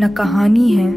न कहानी है,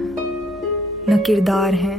न किरदार है।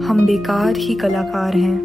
हम बेकार ही कलाकार हैं।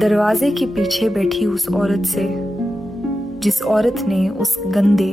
दरवाजे के पीछे बैठी उस औरत से, जिस औरत ने उस गंदे,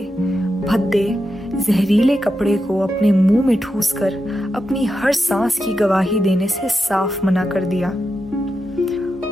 भद्दे, जहरीले कपड़े को अपने मुँह में ठूस कर अपनी हर सांस की गवाही देने से साफ़ मना कर दिया।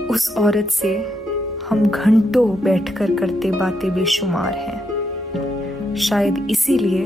उस औरत से हम घंटों बैठकर करते बातें बेशुमार हैं। शायद इसीलिए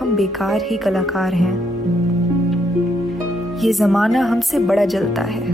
हम बेकार ही कलाकार हैं। ये जमाना हमसे बड़ा जलता है।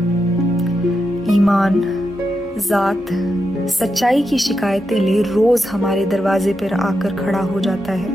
ईमान, जात, सच्चाई की शिकायतें ले रोज हमारे दरवाजे पर आकर खड़ा हो जाता है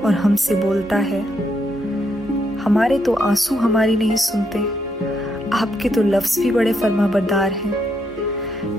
और हमसे बोलता है, हमारे तो आँसू हमारी नहीं सुनते। आपके तो लफ्ज भी बड़े फर्मा बरदार हैं।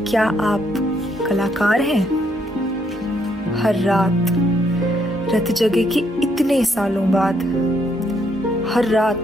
क्या आप कलाकार हैं? हर रात रत जगे के इतने सालों बाद, हर रात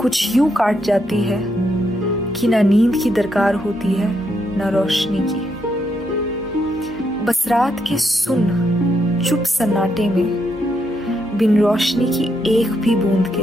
कुछ यूँ काट जाती है कि ना नींद की दरकार होती है, ना रोशनी की। बस रात के सुन, चुप सन्नाटे में, बिन रोशनी की एक भी बूंद के,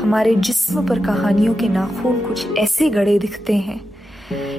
हमारे जिस्म पर कहानियों के नाखून कुछ ऐसे गड़े दिखते हैं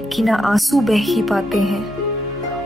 कि ना आँसू बह ही पाते हैं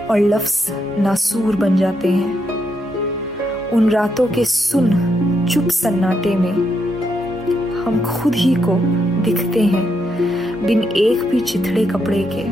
और लफ्स नासूर बन जाते हैं। उन रातों के सुन चुप सन्नाटे में हम खुद ही को दिखते हैं बिन एक भी चिथड़े कपड़े के।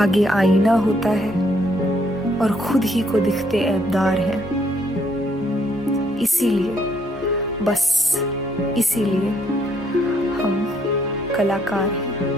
आगे आईना होता है और खुद ही को दिखते ऐबदार हैं। इसीलिए, बस इसीलिए हम कलाकार हैं।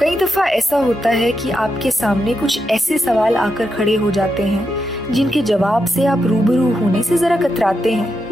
कई दफ़ा ऐसा होता है कि आपके सामने कुछ ऐसे सवाल आकर खड़े हो जाते हैं, जिनके जवाब से आप रूबरू होने से जरा कतराते हैं।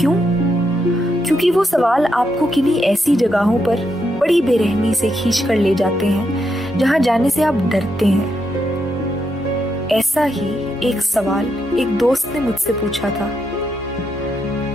क्यों? क्योंकि वो सवाल आपको किन्हीं ऐसी जगहों पर बड़ी बेरहमी से खींच कर ले जाते हैं, जहाँ जाने से आप डरते हैं। ऐसा ही एक सवाल एक दोस्त ने मुझसे पूछा था।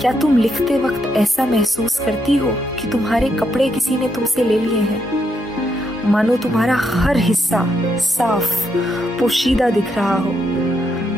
क्या तुम लिखते वक्त ऐसा महसूस करती हो कि तुम्हारे कपड़े किसी ने तुमसे ले लिए हैं? मानो तुम्हारा हर हिस्सा साफ़, पोशीदा दिख रहा हो,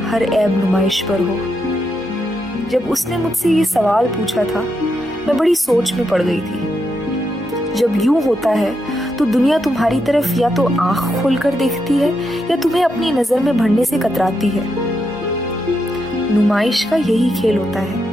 हर ऐब नुमाइश पर हो। जब उसने मुझसे ये सवाल पूछा था, मैं बड़ी सोच में पड़ गई थी। जब यूँ होता है तो दुनिया तुम्हारी तरफ़ या तो आँख खोलकर देखती है, या तुम्हें अपनी नज़र में भरने से कतराती है। नुमाइश का यही खेल होता है।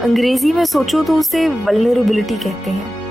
अंग्रेज़ी में सोचो तो उसे वल्नरेबिलिटी कहते हैं।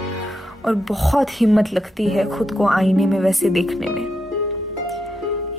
और बहुत हिम्मत लगती है खुद को आईने में वैसे देखने में।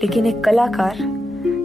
लेकिन एक कलाकार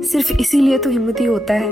सिर्फ़ इसीलिए तो हिम्मती होता है।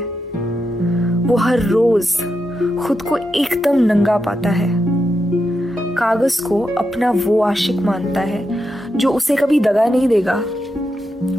वो हर रोज खुद को एकदम नंगा पाता है। कागज़ को अपना वो आशिक मानता है जो उसे कभी दगा नहीं देगा।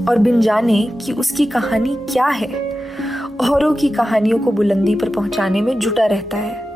और बिन जाने कि उसकी कहानी क्या है, औरों की कहानियों को बुलंदी पर पहुँचाने में जुटा रहता है।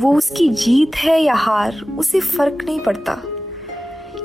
वो उसकी जीत है या हार, उसे फ़र्क नहीं पड़ता।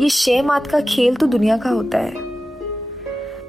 ये शे मात का खेल तो दुनिया का होता है।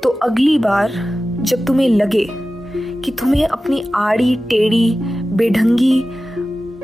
तो अगली बार जब तुम्हें लगे कि तुम्हें अपनी आड़ी, टेढ़ी, बेढंगी,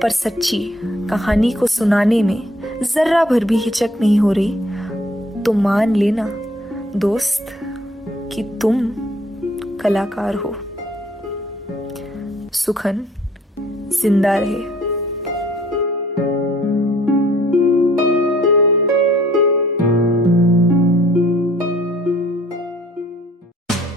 पर सच्ची कहानी को सुनाने में जर्रा भर भी हिचक नहीं हो रही तो मान लेना, दोस्त, कि तुम कलाकार हो। सुखन, ज़िंदा रहे।